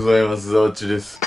ございます。ザワチです。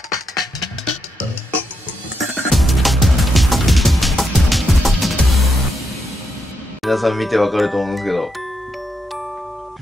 皆さん見てわかると思うんですけど、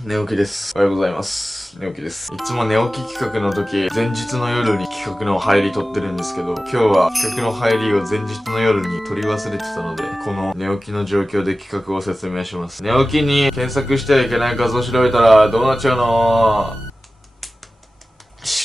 寝起きです。おはようございます。寝起きです。いつも寝起き企画の時、前日の夜に企画の入り撮ってるんですけど、今日は企画の入りを前日の夜に撮り忘れてたので、この寝起きの状況で企画を説明します。寝起きに検索してはいけない画像を調べたらどうなっちゃうの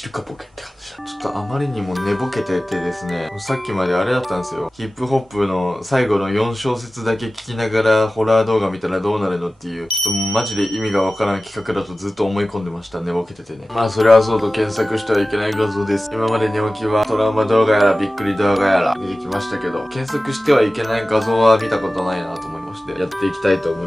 知るかボケって感じだ。ちょっとあまりにも寝ぼけててですね、さっきまであれだったんですよ。ヒップホップの最後の4小節だけ聞きながらホラー動画見たらどうなるのっていう、ちょっとマジで意味がわからん企画だとずっと思い込んでました。寝ぼけててね。まあそれはそうと検索してはいけない画像です。今まで寝起きはトラウマ動画やらびっくり動画やら出てきましたけど、検索してはいけない画像は見たことないなと思いまして、やっていきたいと思い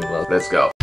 ます。Let's go!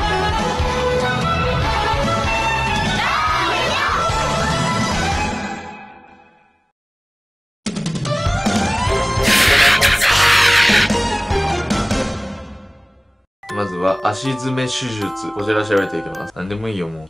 まずは、足詰め手術。こちら調べていきます。なんでもいいよ、もう。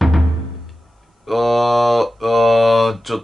あー、あー、ちょっ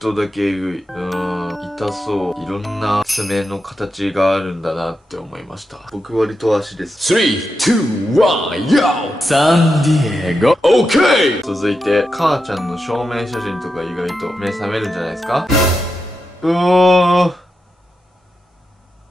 とだけえぐい。うん、痛そう。いろんな爪の形があるんだなって思いました。僕割と足です。3、2、1、YO! サンディエゴ !OK! 続いて、母ちゃんの証明写真とか意外と目覚めるんじゃないですか？うおー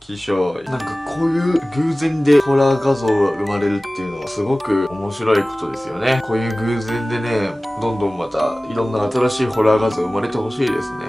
気象なんかこういう偶然でホラー画像が生まれるっていうのはすごく面白いことですよね。こういう偶然でねどんどんまたいろんな新しいホラー画像生まれてほしいですね。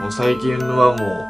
もう最近はもう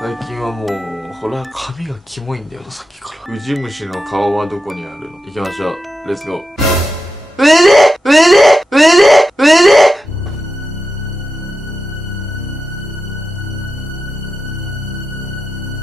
最近はもうホラー髪がキモいんだよなさっきから。ウジ虫の顔はどこにあるの？行きましょう。レッツゴー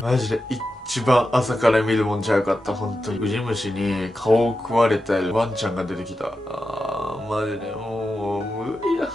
マジで一番朝から見るもんちゃうかった、本当に。ウジ虫に顔を食われたワンちゃんが出てきた。あー、マジでもう、無理だ。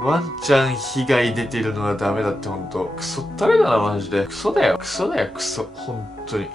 ワンちゃん被害出てるのはダメだってほんと。クソったれだな、マジで。クソだよ、クソだよ、クソ。本当に。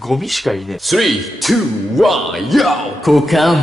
ゴミしかいねえ。3、2、1、YO! 股関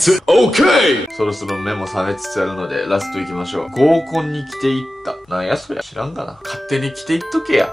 節 OK! そろそろ目も覚めつつあるので、ラスト行きましょう。合コンに着ていった。なんやそりゃ知らんがな。勝手に着ていっとけや。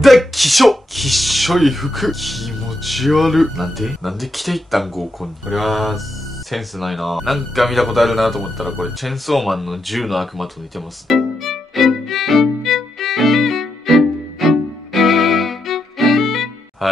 で、きしょきっしょい服。気持ち悪。なんで？なんで着ていったん合コンに？これは、センスないな。なんか見たことあるなと思ったらこれ、チェンソーマンの銃の悪魔と似てます。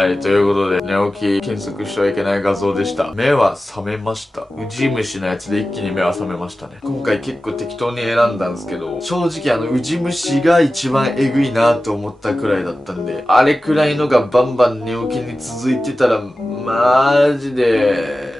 はい、ということで、寝起き検索してはいけない画像でした。目は覚めました。ウジ虫のやつで一気に目は覚めましたね。今回結構適当に選んだんですけど、正直あの、ウジ虫が一番エグいなと思ったくらいだったんで、あれくらいのがバンバン寝起きに続いてたら、マジで、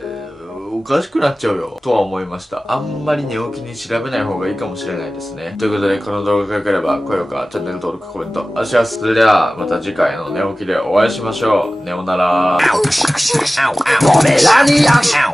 おかしくなっちゃうよ。とは思いました。あんまり寝起きに調べない方がいいかもしれないですね。ということで、この動画が良ければ、高評価、チャンネル登録、コメント、お願いします。それでは、また次回の寝起きでお会いしましょう。ネオならポメラニアン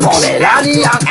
ポメラニアン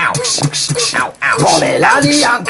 ポメラニアン